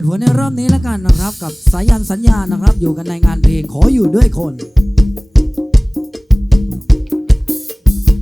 ดหัวในรอบนี้แล้วกันนะครับ กับสายันสัญญานะครับ อยู่กันในงานเพลงขออยู่ด้วยคน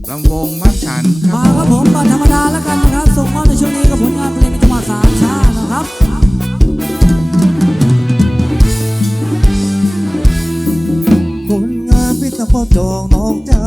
ลำวงมัดฉันครัมาบครับผมบัตรธรรมดาแล้วกันนะครับ ส่งมอบในช่วงนี้กับผลงานเพลงในจังหวัดสามชาตินะครับผลงานพิษพ่อจองน้องเจ้า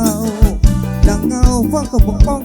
ดังเงาฟ้าก็ปกป้อง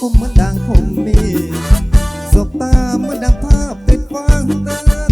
คมเหมือนดังคมมีสบตาเหมือนดังภาพติดฟางเตือน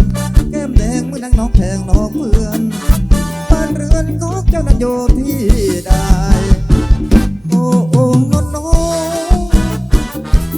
แก้มแดงเหมือนดังน้องแพงน้องเพื่อนบ้านเรือนก็เจ้านั้นอยู่ที่ใดโอ้โอ้นนโน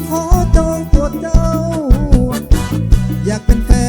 ขอจองตัวเจ้า อยากเป็นแฟน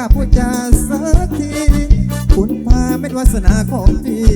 กล้าพูดจาสักทีคุณพาเป็นวาสนาของพี่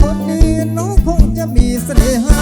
คนนี้น้องคงจะมีเสน่หา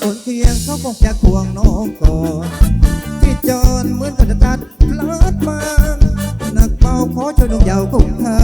คนเคียงเขาคงจะควงน้องก่อนที่จอนเหมือนกันจะตัดพลัดมานักเป่าขอช่วยน้องยาวคุ้มค่า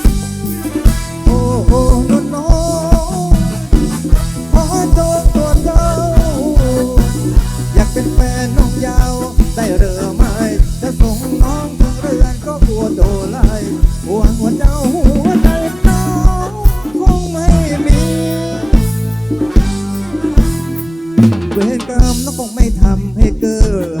เวรกรรมน้องคงไม่ทำให้เกิด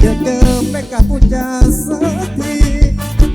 เจอเจอไม่กล้าพูดจาสักที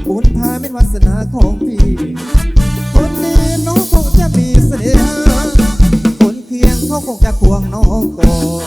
บุญพาเป็นวาสนาของพี่คนนี้น้องคงจะมีเสน่ห์คนเคียงเขาคงจะควงน้องก่อน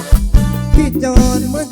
พี่จอนเมื่อ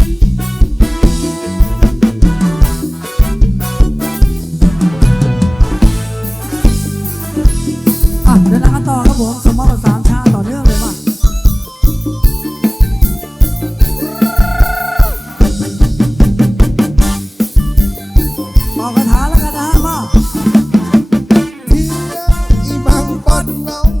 บัง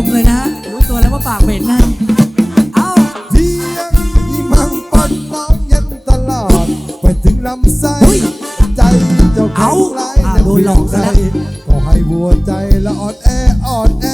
มมเลยนะฮะรู้ตัวแล้วว่าปากเหม็นนะเอ้าเพียงที่มังปอนน้องยันตลอดไปถึงลำไส้เฮ้ยใจเจ้าแข็เอางร้ายอะและโดนหลอกซะแล้วเพียงใดก็ให้วัวใจละอ่อนแออ่อนแอ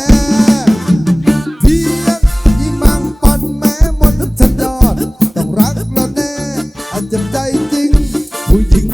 เพียงที่มังปอนแม้มนต์ฉันยอดต้องรักเราแน่อาจจะใจจริงผู้หญิง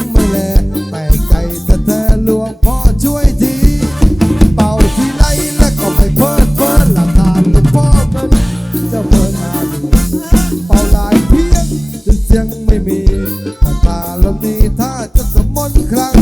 ครั้ง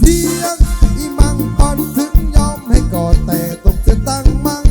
เพียงอีมังปอนถึงยอมให้กอดแต่ต้องเสียตังมั่ง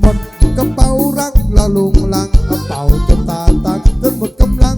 หมดกระเป๋ารักละลุงลังเอาเป่าจนตาตักจนหมดกำลัง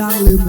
ดังลืม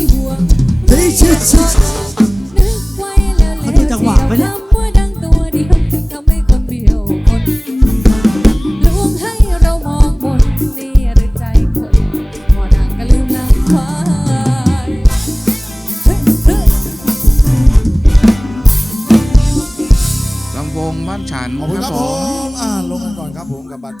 ลำ